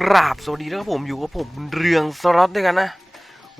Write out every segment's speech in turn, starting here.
กราบสวัสดีนะครับผมอยู่กับผมเรืองสล็อตด้วยกันนะ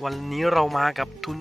วันนี้เรามากับทุน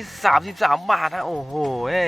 333 บาทนะโอ้โหเอ้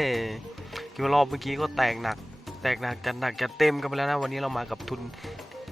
คิดว่ารอบเมื่อกี้ก็แตกหนัก แตกหนักจัดหนักจัดเต็มกันไปแล้วนะวันนี้เรามากับทุน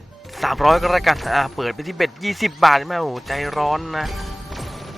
300ก็แล้วกันอะเปิดไปที่เบ็ด20 บาทใช่ไหมโอ้โหใจร้อนนะ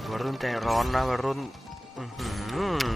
วัยรุ่นใจร้อนนะวัยรุ่น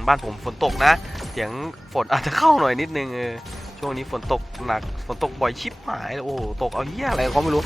บ้านผมฝนตกนะเสียงฝนอาจจะเข้าหน่อยนิดนึงเออช่วงนี้ฝนตกหนักฝนตกบ่อยชิบหายเลยโอ้โห ตกเอาเหี้ยอะไรก็ไม่รู้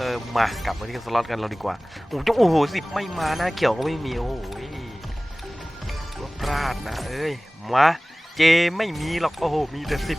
ออมากลับมาที่สล็อตกันเราดีกว่าโอ้โหโอ้โหสิบไม่มาหน้าเขียวก็ไม่มีโอ้โหว่าพลาดนะเอ้ยมาเจไม่มีหรอกโอ้โหมีแต่สิบ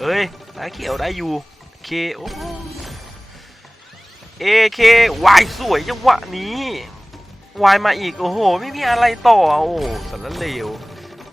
เอ้ยหน้าเขียวได้อยู่เคโอ้เอเควายสวยจังหวะนี้วายมาอีกโอ้โห ไม่มีอะไรต่อโอ้โสารเลว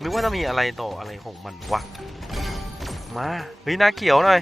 นึกว่าจะมีอะไรต่ออะไรของมันวะมาเฮ้ยหน้าเขียวหน่อย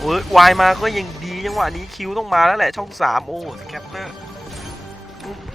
เอ้ยวายมาก็ยังดีจังหวะนี้คิวต้องมาแล้วแหละช่องสามโอ้สแคปเตอร์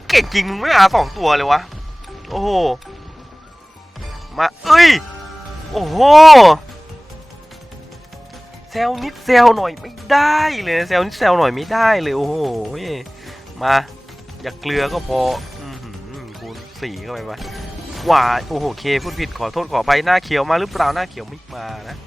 เก่งจริงมึงไม่อาสองตัวเลยวะโอ้โหมาเอ้ยโอ้โหเซลนิดเซลหน่อยไม่ได้เลยเซลนิดเซลหน่อยไม่ได้เลยโอ้โหมาอยากเกลือก็พออือหือคูณสี่เข้าไปมาหวาโอ้โหเคพูดผิดขอโทษขอไปหน้าเขียวมาหรือเปล่าหน้าเขียวไม่มานะ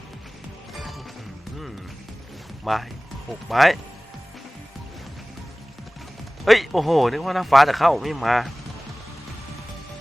มาหกไม้ เฮ้ย โอ้โห นึกว่าหน้าฟ้าจะเข้าไม่มา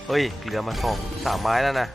เฮ้ย เหลือมาสองสามไม้แล้วนะ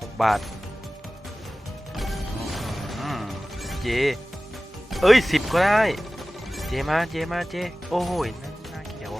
หกบาทเจ เอ้ยสิบก็ได้ เจมาเจมาเจ โอ้โหหน้าหน้าเขียว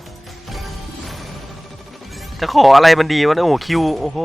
จะขออะไรมันดีวะโอ้โหคิว โอ้โห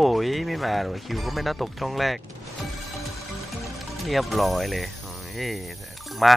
ไม่มาเลยคิวก็ไม่น่าตกช่องแรก เรียบร้อยเลย โอ้ย มา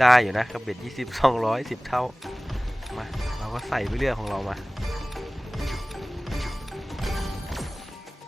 ได้อยู่นะกับเบ็ดยี่สิบสองร้อยสิบเท่า มา เราก็ใส่ไปเรื่อยของเรามา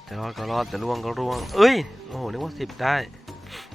จะรอดก็รอดจะล่วงก็ล่วง เอ้ย โอ้โหนึกว่าสิบได้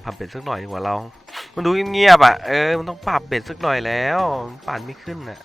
ปรับเบ็ดสักหน่อยดีกว่าเรา มันดูเงียบๆอะ เออ มันต้องปรับเบ็ดสักหน่อยแล้วปั่นไม่ขึ้นอะ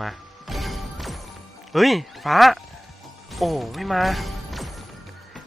มา เฮ้ย ฟ้า โอ้ ไม่มา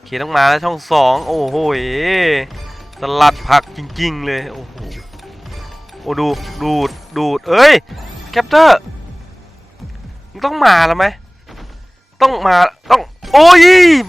เคต้องมาแล้วช่องสอง โอ้โห สลัดผักจริง ๆ เลย โอ้โห โอ้ดูดูดดูดเอ้ย แคปเตอร์มึงต้องมาแล้วไหม ต้องมา ต้อง โอ้ย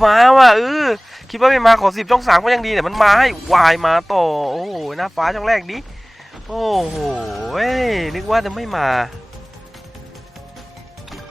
มาว่ะเออ คิดว่าไม่มาขอสิบช่องสามก็ยังดีแต่มันมาให้วายมาต่อ โอ้โห หน้าฟ้าช่องแรกดิ โอ้โหเว้ยนึกว่าจะไม่มา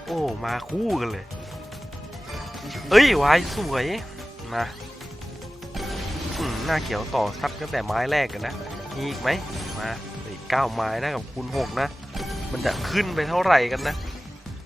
โอ้ มาคู่กันเลย เอ้ยวายสวย มา หน้าเขียวต่อซัดตั้งแต่ไม้แรกกันนะมีอีกไหมมาอีกเก้าไม้นะกับคูณหกนะ มันจะขึ้นไปเท่าไหร่กันนะ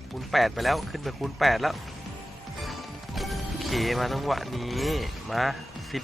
คูณแปดไปแล้วขึ้นไปคูณแปดแล้วโอเคมาจังหวะนี้มาสิบ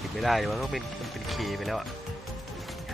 สิบไม่ได้เดี๋ยวมันต้องเป็นมันเป็นเคไปแล้วอะ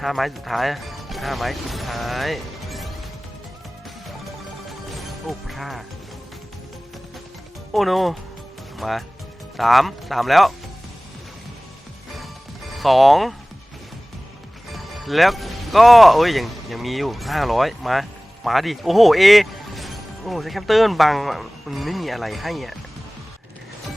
ห้าไม้สุดท้ายห้าไม้สุดท้ายโอ้พลาดโอ้โนมาสามสามแล้ว สองแล้วก็โอ้ยยังยังมีอยู่ห้าร้อยมามาดิ โอ้โหเอโอ้ใช้แคปเตอร์มันบังมันไม่มีอะไรให้อะ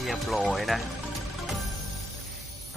เรียบร้อยนะ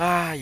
อ้าย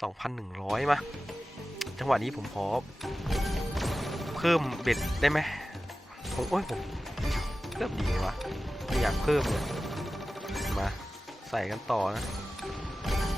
สองพันหนึ่งร้อยมา จังหวะนี้ผมขอเพิ่มเบ็ดได้ไหมผมโอ้ยผมเพิ่มดีไงวะไม่อยากเพิ่มเลยมาใส่กันต่อนะ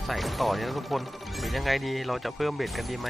ใส่กันต่อเนี่ยนะทุกคนเป็นยังไงดีเราจะเพิ่มเบ็ดกันดีไหม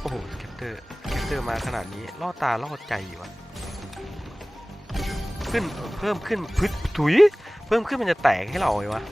โอ้โหแคปเตอร์แคปเตอร์มาขนาดนี้ล่อตาล่อใจวะขึ้นเพิ่มขึ้นพึดถุยเพิ่มขึ้นมันจะแตกให้เราเลยวะ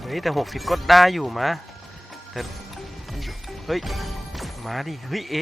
เฮ้ยแต่60ก็ได้อยู่มาแต่เฮ้ยมาดิเฮ้ยเอ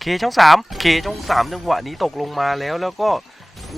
เคช่องสามเคช่องสามจังหวะนี้ตกลงมาแล้วแล้วก็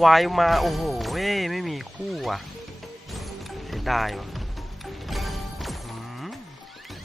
วายมาโอ้โหเว้ยไม่มีคู่ว่ะเสียดายวะ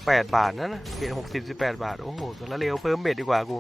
18 บาทนั่นนะเบ็ดหกสิบสิบแปดบาท โอ้โหตัวละเร็วเพิ่มเบ็ดดีกว่ากู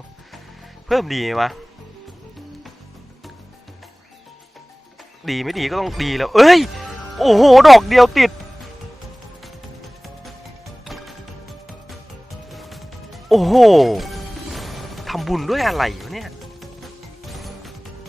เพิ่มดีวะดีไม่ดีก็ต้องดีแล้ว เอ้ย โอ้โห ดอกเดียวติด โอ้โหทำบุญด้วยอะไรวะเนี่ย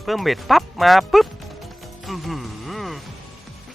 เพิ่มเบ็ดปั๊บ มาปุ๊บ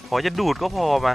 ขอจะดูดก็พอมา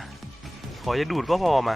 ขอจะดูดก็พอมา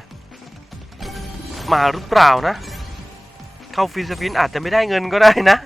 มาหรือเปล่านะ เข้าฟรีสปินอาจจะไม่ได้เงินก็ได้นะ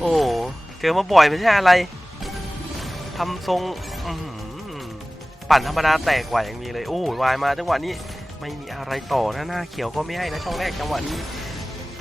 โอ้เจอมาบ่อยไม่ใช่อะไรทำทรงปั่นธรรมดาแตกกว่าอย่างมีเลยโอ้วายมาจังหวะนี้ไม่มีอะไรต่อนะหน้าเขียวก็ไม่ให้นะช่องแรกจังหวะนี้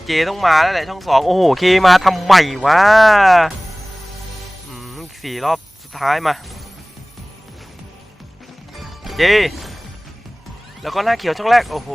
เจต้องมาแล้วแหละช่องสองโอ้โหเคมาทำใหม่วะอืมสี่รอบสุดท้ายมาเจแล้วก็หน้าเขียวช่องแรกโอ้โห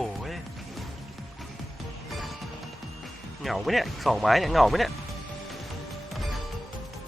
เหงาไหมเนี่ยสองไม้เนี่ยเหงาไหมเนี่ย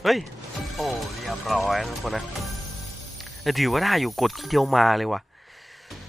เฮ้ย โอ้เรียบร้อยนะทุกคนนะแต่ถือว่าได้อยู่กดทีเดียวมาเลยว่ะ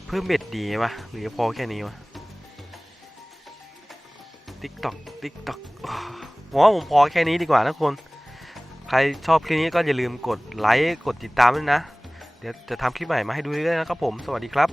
เพิ่มเบ็ดดีปะหรือพอแค่นี้วะติ๊กตอกติ๊กตอกผมว่าผมพอแค่นี้ดีกว่านะคน ใครชอบคลิปนี้ก็อย่าลืมกดไลค์ กดติดตามด้วยนะ เดี๋ยวจะทำคลิปใหม่มาให้ดูเรื่อยๆนะครับผม สวัสดีครับ